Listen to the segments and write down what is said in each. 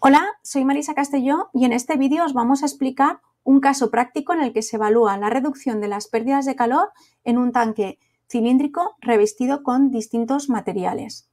Hola, soy Marisa Castelló y en este vídeo os vamos a explicar un caso práctico en el que se evalúa la reducción de las pérdidas de calor en un tanque cilíndrico revestido con distintos materiales.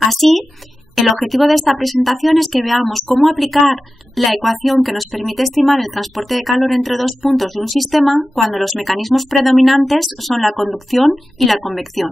Así, el objetivo de esta presentación es que veamos cómo aplicar la ecuación que nos permite estimar el transporte de calor entre dos puntos de un sistema cuando los mecanismos predominantes son la conducción y la convección.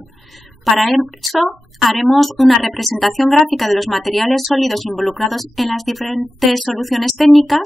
Para eso haremos una representación gráfica de los materiales sólidos involucrados en las diferentes soluciones técnicas,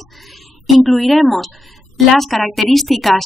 incluiremos las características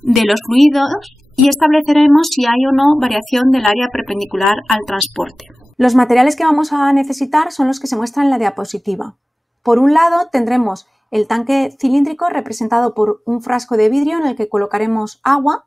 de los fluidos y estableceremos si hay o no variación del área perpendicular al transporte. Los materiales que vamos a necesitar son los que se muestran en la diapositiva. Por un lado tendremos el tanque cilíndrico representado por un frasco de vidrio en el que colocaremos agua.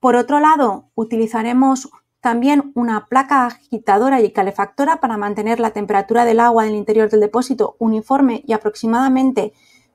Por otro lado, utilizaremos también una placa agitadora y calefactora para mantener la temperatura del agua en el interior del depósito uniforme y aproximadamente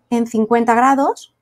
en 50 grados.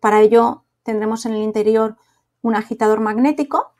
Para ello tendremos en el interior un agitador magnético.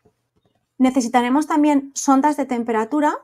Necesitaremos también sondas de temperatura,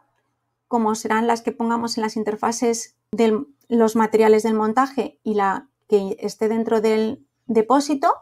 como serán las que pongamos en las interfaces de los materiales del montaje y la que esté dentro del depósito.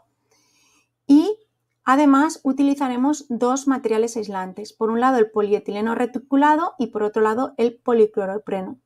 Además, utilizaremos dos materiales aislantes, por un lado el polietileno reticulado y por otro lado el policloropreno.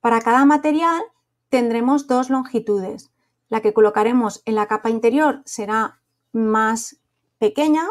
Para cada material tendremos dos longitudes. La que colocaremos en la capa interior será más pequeña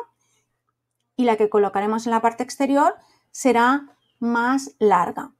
y la que colocaremos en la parte exterior será más larga.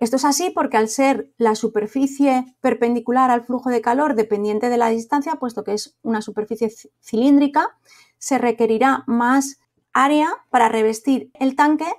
Esto es así porque al ser la superficie perpendicular al flujo de calor dependiente de la distancia, puesto que es una superficie cilíndrica, se requerirá más área para revestir el tanque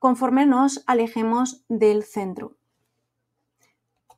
conforme nos alejemos del centro.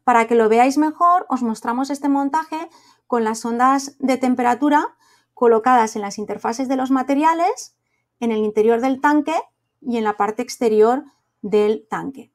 Para que lo veáis mejor, os mostramos este montaje con las ondas de temperatura colocadas en las interfaces de los materiales, en el interior del tanque y en la parte exterior del tanque.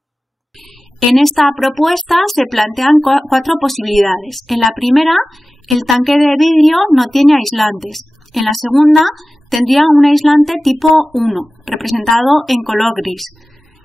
En esta propuesta se plantean cuatro posibilidades. En la primera, el tanque de vidrio no tiene aislantes, en la segunda tendría un aislante tipo 1, representado en color gris.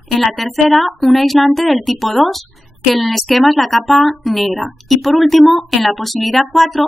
En la tercera, un aislante del tipo 2, que en el esquema es la capa negra. Y por último, en la posibilidad 4,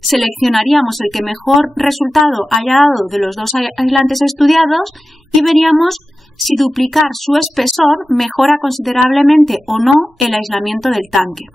seleccionaríamos el que mejor resultado haya dado de los dos aislantes estudiados y veríamos si duplicar su espesor mejora considerablemente o no el aislamiento del tanque.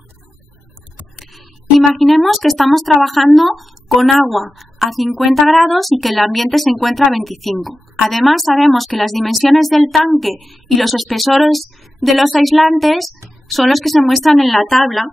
Imaginemos que estamos trabajando con agua a 50 grados y que el ambiente se encuentra a 25. Además, sabemos que las dimensiones del tanque y los espesores de los aislantes son los que se muestran en la tabla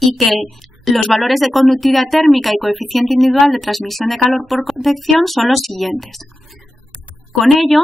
y que los valores de conductividad térmica y coeficiente individual de transmisión de calor por convección son los siguientes. Con ello,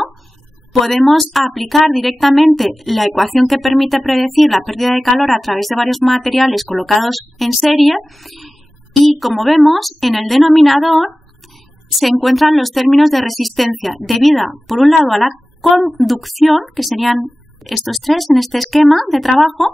podemos aplicar directamente la ecuación que permite predecir la pérdida de calor a través de varios materiales colocados en serie y como vemos en el denominador se encuentran los términos de resistencia debida por un lado a la conducción, que serían estos tres en este esquema de trabajo,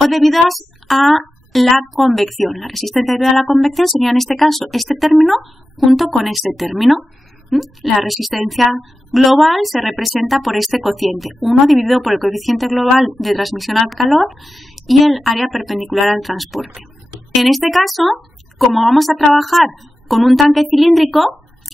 o debidas a la convección. La resistencia debida a la convección sería en este caso este término junto con este término. La resistencia global se representa por este cociente, 1 dividido por el coeficiente global de transmisión al calor y el área perpendicular al transporte. En este caso, como vamos a trabajar con un tanque cilíndrico,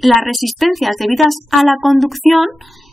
las resistencias debidas a la conducción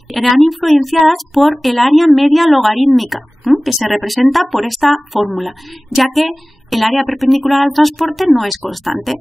eran influenciadas por el área media logarítmica, que se representa por esta fórmula, ya que el área perpendicular al transporte no es constante.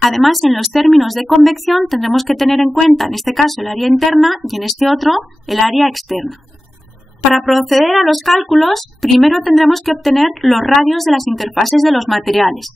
Además, en los términos de convección tendremos que tener en cuenta, en este caso, el área interna y en este otro, el área externa. Para proceder a los cálculos, primero tendremos que obtener los radios de las interfaces de los materiales.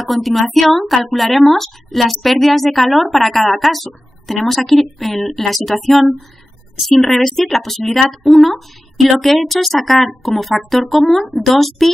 A continuación, calcularemos las pérdidas de calor para cada caso. Tenemos aquí la situación sin revestir la posibilidad 1 y lo que he hecho es sacar como factor común 2pi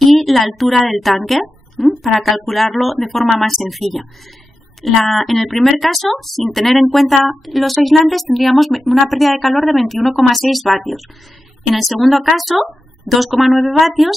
y la altura del tanque para calcularlo de forma más sencilla. en el primer caso, sin tener en cuenta los aislantes, tendríamos una pérdida de calor de 21,6 vatios. En el segundo caso, 2,9 vatios.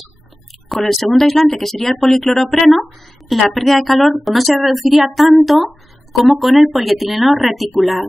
Con el segundo aislante, que sería el policloropreno, la pérdida de calor no se reduciría tanto como con el polietileno reticulado.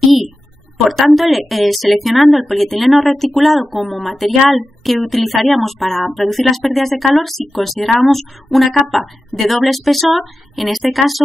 Y Por tanto, eh, seleccionando el polietileno reticulado como material que utilizaríamos para reducir las pérdidas de calor, si consideramos una capa de doble espesor, en este caso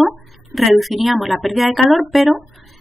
reduciríamos la pérdida de calor, pero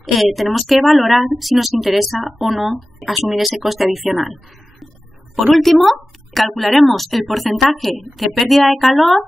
eh, tenemos que valorar si nos interesa o no asumir ese coste adicional. Por último, calcularemos el porcentaje de pérdida de calor,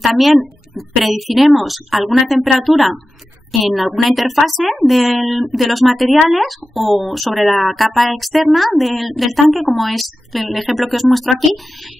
también prediciremos alguna temperatura en alguna interfase de los materiales o sobre la capa externa del, tanque, como es el ejemplo que os muestro aquí,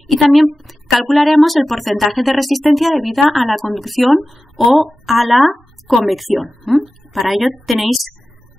y también calcularemos el porcentaje de resistencia debida a la conducción o a la convección. Para ello tenéis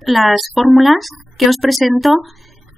las fórmulas que os presento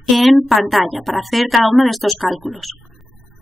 en pantalla para hacer cada uno de estos cálculos.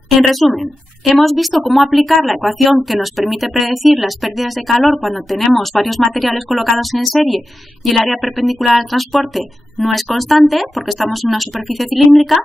En resumen, hemos visto cómo aplicar la ecuación que nos permite predecir las pérdidas de calor cuando tenemos varios materiales colocados en serie y el área perpendicular al transporte no es constante porque estamos en una superficie cilíndrica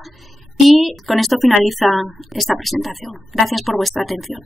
y con esto finaliza esta presentación. Gracias por vuestra atención.